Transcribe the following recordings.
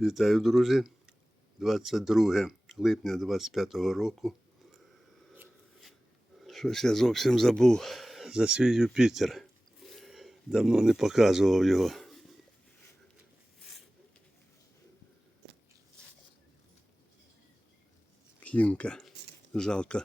Вітаю, друзі. 22 липня 25 року. Щось я зовсім забув за свій Юпітер. Давно не показував його. Кінка. Жалко,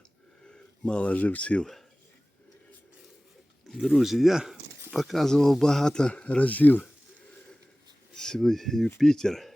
мало живців. Друзі, я показував багато разів свій Юпітер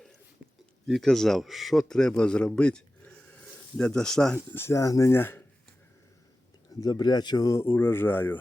і казав, що треба зробити для досягнення добрячого урожаю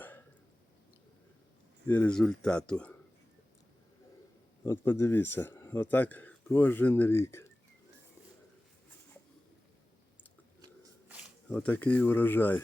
і результату. От подивіться, отак кожен рік. Отакий урожай.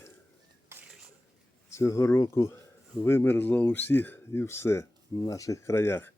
Цього року вимерло у всіх і все в наших краях.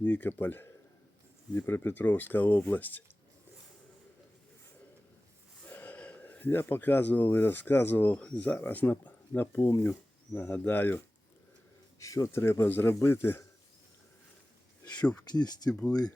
Нікополь, Дніпропетровська область. Я показував і розказував. Зараз напомню, нагадаю, що треба зробити, щоб кісті були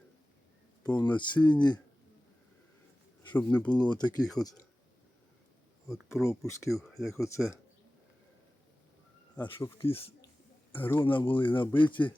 повноцінні, щоб не було таких от, от пропусків, як оце. А щоб кість грона були набиті.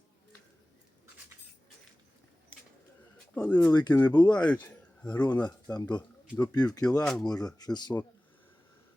Вони великі не бувають. Грона там до, до пів кіла, може 600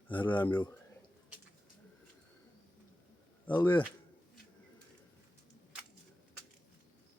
грамів. Але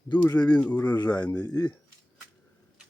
дуже він урожайний і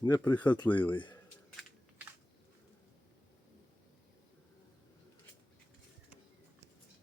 неприхотливий.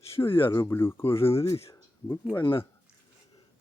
Що я роблю кожен рік? Буквально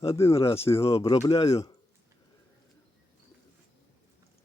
один раз його обробляю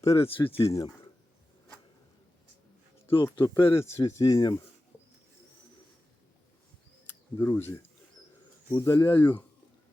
перед цвітінням. Тобто перед цвітінням, друзі, удаляю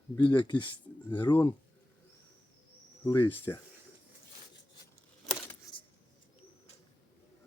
біля кіс- грон листя.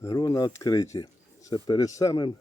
Грона відкриті. Це перед самим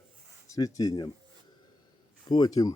цвітінням. Потім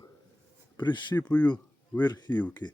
прищіпую верхівки.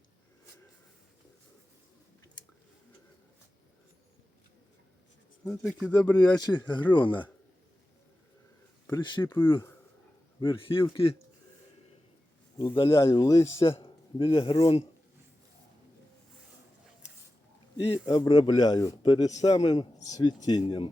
Ось такі добрячі грона. Прищіпую верхівки, удаляю листя біля грон і обробляю перед самим цвітінням.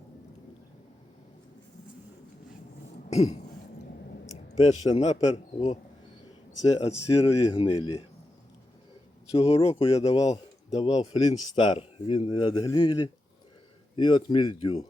Перше напер це від сірої гнилі. Цього року я давав, давав флінстар. Він від гнилі і від мільдю.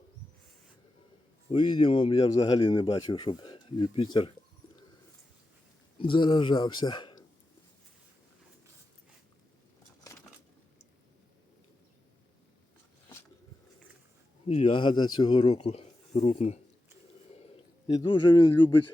У відімому я взагалі не бачив, щоб Юпітер заражався. І ягода цього року крупна. І дуже він любить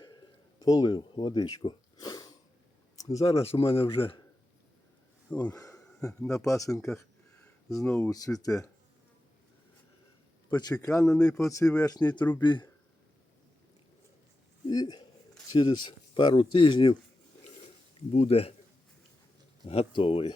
полив, водичку. Зараз у мене вже он, на пасинках знову цвіте почеканений по цій верхній трубі. І через пару тижнів буде готовий.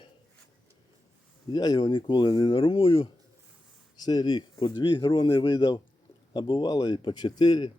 Я його ніколи не нормую. Цей рік по дві грони видав, а бувало і по чотири.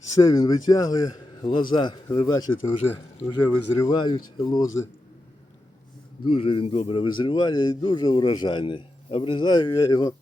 Все він витягує, лоза, ви бачите, вже, вже визрівають лози. Дуже він добре визріває і дуже урожайний. Обрізаю я його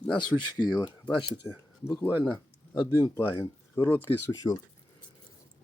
на сучки. От, бачите, буквально один пагін. Короткий сучок.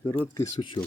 Короткий сучок.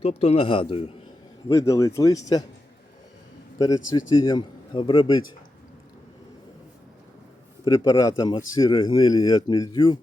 Тобто нагадую, видалить листя перед цвітінням, обробити препаратом від сірої гнилі і від мільдю.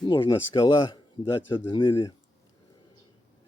Можна скала дати від гнилі.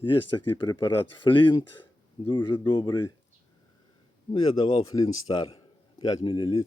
Є такий препарат Флінт, дуже добрий. Ну, я давав Флінт Стар 5 мл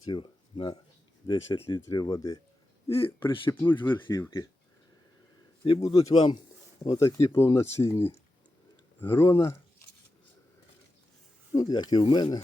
на 10 літрів води. І прищипнуть верхівки. І будуть вам отакі повноцінні грона. Ну, як і в мене,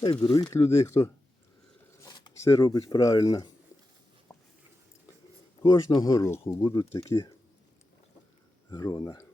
та й в других людей, хто все робить правильно. Кожного року будуть такі грона.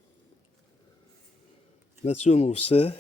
На цьому все.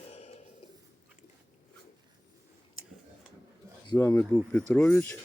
З вами був Петрович,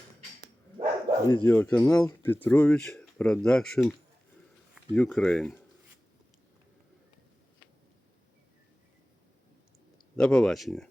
відеоканал Петрович Продакшн Ukraine. До побачення.